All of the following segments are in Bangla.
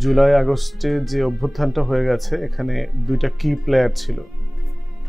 জুলাই, আগস্টে যে অভ্যুত্থানটা হয়ে গেছে, এখানে দুইটা কি প্লেয়ার ছিল।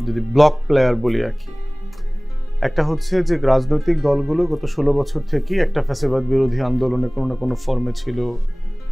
যদি ব্লক প্লেয়ার বলি আর কি। একটা হচ্ছে যে রাজনৈতিক দলগুলো গত ষোলো বছর থেকেই একটা ফ্যাসিবাদ বিরোধী আন্দোলনে কোনো না কোনো ফর্মে ছিল।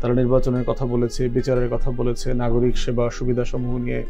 তারা নির্বাচনের কথা বলেছে, বিচারের কথা বলেছে, নাগরিক সেবা সুবিধা সমূহ নিয়ে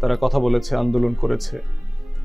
তারা কথা বলেছে, আন্দোলন করেছে।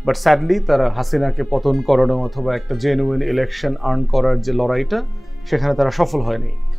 বাট স্যাডলি তারা হাসিনাকে পতন করানো অথবা একটা জেনুইন ইলেকশন আর্ন করার যে লড়াইটা, সেখানে তারা সফল হয়নি।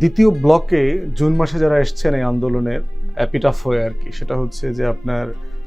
দ্বিতীয় ব্লকে জুন মাসে যারা এসছেন এই আন্দোলনের অ্যাপিটাফ হয়ে আর কি, সেটা হচ্ছে যে আপনার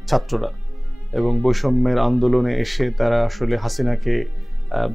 ছাত্ররা এবং বৈষম্যের আন্দোলনে এসে তারা আসলে হাসিনাকে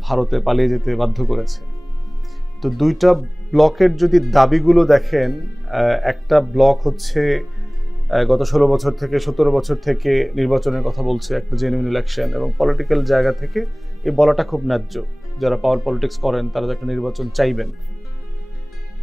ভারতে পালিয়ে যেতে বাধ্য করেছে। তো দুইটা ব্লকের যদি দাবিগুলো দেখেন একটা ব্লক হচ্ছে গত ষোলো বছর থেকে, সতেরো বছর থেকে নির্বাচনের কথা বলছে একটা জেনুইন ইলেকশন এবং পলিটিক্যাল জায়গা থেকে এই বলাটা খুব ন্যায্য। যারা পাওয়ার পলিটিক্স করেন, তারা একটা নির্বাচন চাইবেন।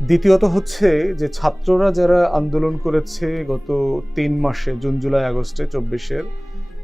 দ্বিতীয়ত হচ্ছে যে ছাত্ররা যারা আন্দোলন করেছে গত তিন মাসে, জুন, জুলাই, আগস্টে, চব্বিশের,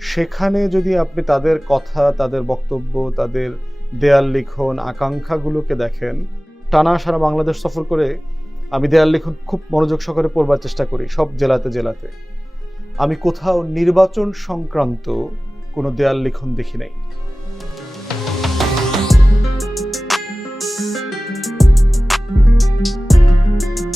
সেখানে যদি আপনি তাদের কথা, তাদের বক্তব্য, তাদের দেয়াল লিখন, আকাঙ্ক্ষাগুলোকে দেখেন, টানা সারা বাংলাদেশ সফর করে আমি দেয়াল লিখন খুব মনোযোগ সহকারে পড়বার চেষ্টা করি, সব জেলাতে জেলাতে। আমি কোথাও নির্বাচন সংক্রান্ত কোনো দেয়াল লিখন দেখি নাই।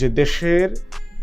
যে দেশের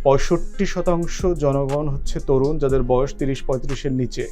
পঁয়ষট্টি শতাংশ জনগণ হচ্ছে তরুণ, যাদের বয়স তিরিশ পঁয়ত্রিশের নিচে।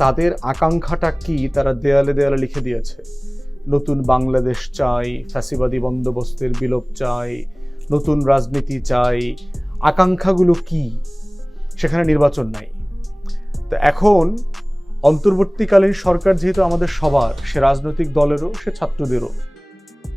তাদের আকাঙ্ক্ষাটা কি তারা দেয়ালে দেয়ালে লিখে দিয়েছে। নতুন বাংলাদেশ চাই, ফ্যাসিবাদী বন্দোবস্তের বিলোপ চাই, নতুন রাজনীতি চাই, আকাঙ্ক্ষাগুলো কি? সেখানে নির্বাচন নাই। তো এখন অন্তর্বর্তীকালীন সরকার যেহেতু আমাদের সবার, সে রাজনৈতিক দলেরও, সে ছাত্রদেরও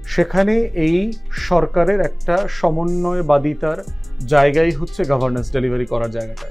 সেখানে এই সরকারের একটা সমন্বয়বাদিতার জায়গাই হচ্ছে গভর্নেন্স ডেলিভারি করার জায়গাটা।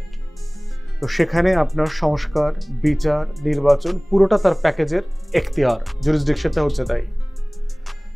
তো সেখানে আপনার সংস্কার বিচার নির্বাচন পুরোটা তার প্যাকেজের এখতিয়ার জুরিসডিকশনটা হচ্ছে তাই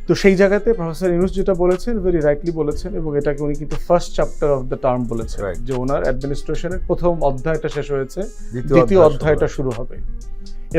তো সেই জায়গাতে প্রফেসর ইউনুস যেটা বলেছেন ভেরি রাইটলি বলেছেন এবং এটাকে উনি কিন্তু first chapter of the term বলেছেন. যে ওনার অ্যাডমিনিস্ট্রেশনের প্রথম অধ্যায়টা শেষ হয়েছে দ্বিতীয় অধ্যায়টা শুরু হবে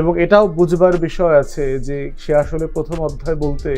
এবং এটাও বুঝবার বিষয় আছে যে সে আসলে প্রথম অধ্যায় বলতে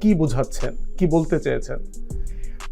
কি বোঝাচ্ছেন? কি বলতে চেয়েছেন?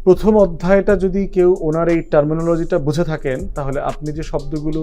প্রথম অধ্যায়টা যদি কেউ ওনার এই টার্মিনোলজিটা বুঝে থাকেন, তাহলে আপনি যে শব্দগুলো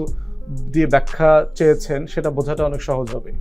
দিয়ে ব্যাখ্যা চেয়েছেন, সেটা বোঝাটা অনেক সহজ হবে।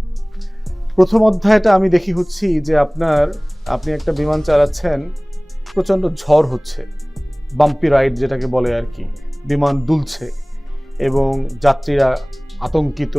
প্রথম অধ্যায়টা আমি দেখি হচ্ছি যে আপনার, আপনি একটা বিমান চালাচ্ছেন, প্রচণ্ড ঝড় হচ্ছে বাম্পি রাইড যেটাকে বলে আর কি, বিমান দুলছে, এবং যাত্রীরা আতঙ্কিত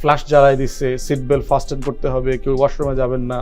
ফ্ল্যাশ জ্বালায় দিচ্ছে সিট বেল্ট ফাস্টেন করতে হবে, কেউ ওয়াশরুমে যাবেন না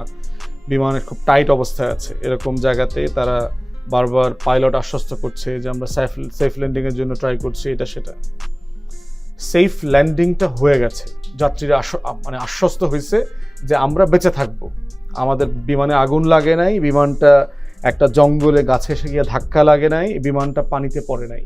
বিমানের খুব টাইট অবস্থায় আছে। এরকম জায়গাতে তারা বারবার পাইলট আশ্বস্ত করছে যে আমরা সেফ সেফ ল্যান্ডিংয়ের জন্য ট্রাই করছি, এটা, সেটা। সেফ ল্যান্ডিংটা হয়ে গেছে। যাত্রীরা মানে আশ্বস্ত হয়েছে যে আমরা বেঁচে থাকব। আমাদের বিমানে আগুন লাগে নাই, বিমানটা একটা জঙ্গলে গাছে এসে গিয়ে ধাক্কা লাগে নাই, বিমানটা পানিতে পড়ে নাই।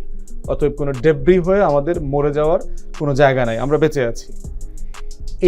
অতএব কোনো ডেব্রি হয়ে আমাদের মরে যাওয়ার কোনো জায়গা নাই, আমরা বেঁচে আছি।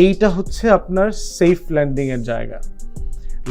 এইটা হচ্ছে আপনার সেফ ল্যান্ডিংয়ের জায়গা।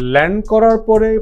ল্যান্ড করার পরে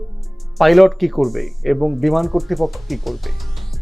পাইলট কি করবে এবং বিমান কর্তৃপক্ষ কি করবে?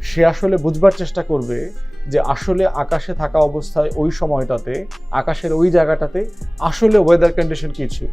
সে আসলে বুঝবার চেষ্টা করবে যে আসলে আকাশে থাকা অবস্থায় ওই সময়টাতে, আকাশের ওই জায়গাটাতে আসলে ওয়েদার কন্ডিশন কি ছিল?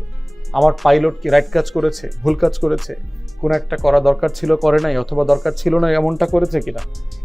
আমার পাইলট কি রাইট কাজ করেছে, ভুল কাজ করেছে? কোনো একটা করা দরকার ছিল, করে নাই অথবা দরকার ছিল না, এমনটা করেছে কিনা?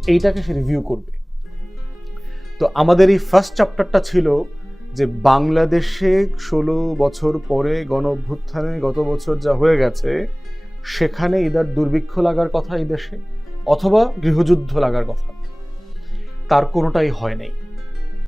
এইটাকে সে রিভিউ করবে। তো আমাদের এই ফার্স্ট চ্যাপ্টারটা ছিল যে বাংলাদেশে ষোলো বছর পরে গণ অভ্যুত্থানে গত বছর যা হয়ে গেছে, সেখানে ইদার দুর্ভিক্ষ লাগার কথা এই দেশে, অথবা গৃহযুদ্ধ লাগার কথা। তার কোনোটাই হয় নাই।